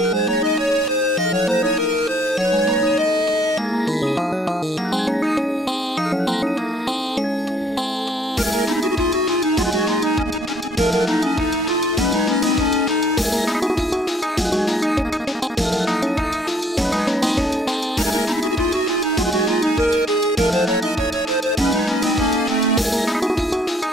Bye.